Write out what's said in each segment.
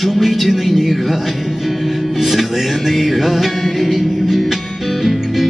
шумить нині гай, зелений гай,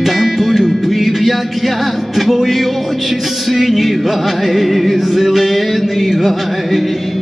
там полюбив, як я, твої очі сині гай, зелений гай,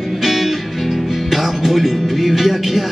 там полюбив, як я,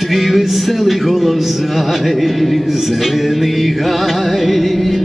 твій веселий голос зай, зелений гай.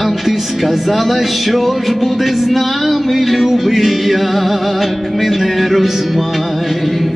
Там ти сказала, що ж буде з нами, любий, як мене розмай.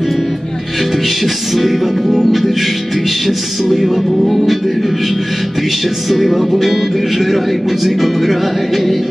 Ти щаслива будеш, ти щаслива будеш, ти щаслива будеш, грай, музико, грай.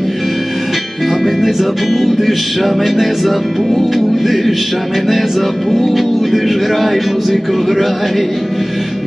А мене забудеш, а мене забудеш, а мене забудеш, грай, музико, грай.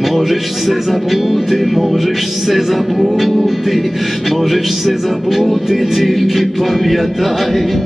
Можеш все забути, можеш все забути, можеш все забути, тільки пам'ятай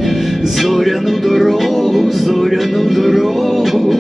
зоряну дорогу, зоряну дорогу,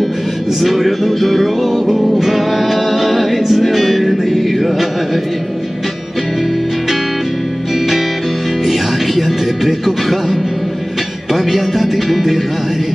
зоряну дорогу, гай, зелений гай. Як я тебе кохав, пам'ятати буде гай,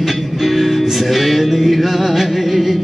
зелений гай,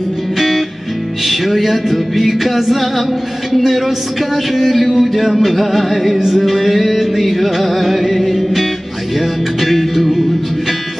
що я тобі казав, не розкаже людям гай, зелений гай, а як прийдуть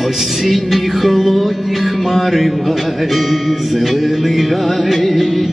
осінні холодні хмари гай, зелений гай.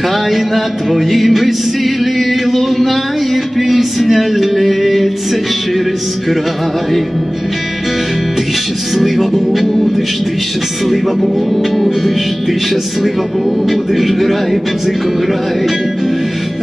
Хай на твоїм весіллі лунає пісня лється через край. Щаслива будеш, ти щаслива будеш, ти щаслива будеш, грай, музико, грай,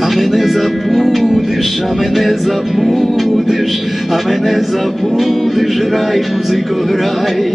а мене забудеш, а мене забудеш, а мене забудеш, грай, музико, грай,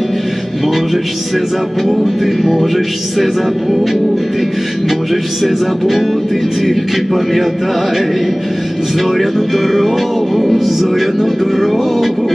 можеш все забути, можеш все забути, можеш все забути, тільки пам'ятай зоряну дорогу, зоряну дорогу,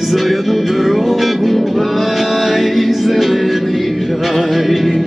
зоряну дорогу, гай, зелений гай.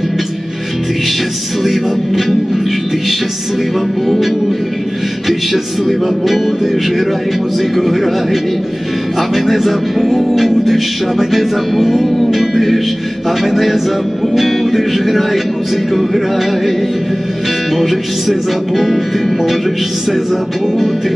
Ти щаслива будеш, ти щаслива будеш, ти щаслива будеш, грай, музико, грай, а мене забудеш, а мене забудеш, а мене забудеш, грай, музико, грай, можеш все забути, можеш все забути,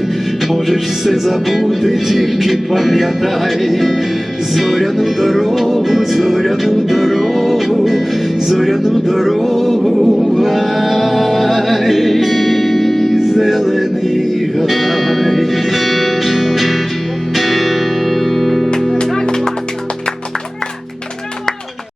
можеш все забути, тільки пам'ятай. Зоряну дорогу, зоряну дорогу, зоряну дорогу,